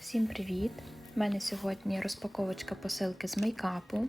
Всім привіт! У мене сьогодні розпаковочка посилки з мейкапу.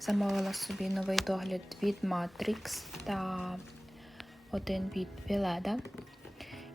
Замовила собі новий догляд від Matrix та один від Vileda.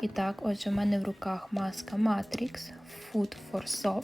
І так, отже, в мене в руках маска Matrix Food for Soft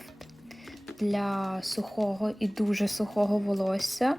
для сухого і дуже сухого волосся.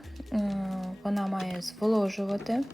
Вона має зволожувати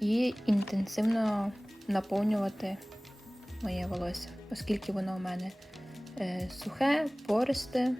і інтенсивно наповнювати моє волосся, оскільки воно у мене сухе, пористе.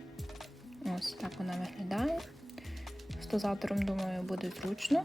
Ось так вона виглядає. З дозатором, думаю, буде зручно.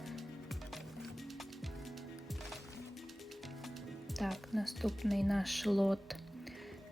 Так, наступний наш лот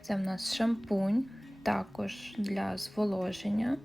це в нас шампунь, також для зволоження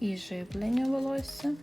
і живлення волосся.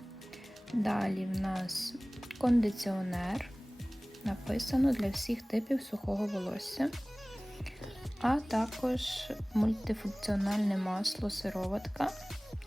Далі в нас кондиціонер. Написано для всіх типів сухого волосся. А також мультифункціональне масло сироватка,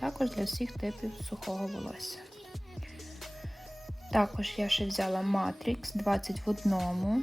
також для всіх типів сухого волосся. Також я ще взяла Matrix 20 в одному,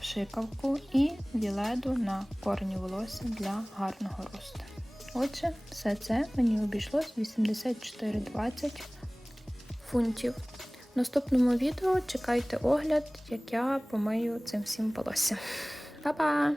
пшикавку і віледу на корені волосся для гарного росту. Отже, все це мені обійшлось 84,20 фунтів. В наступному відео чекайте огляд, як я помию цим всім волосся. Па-па!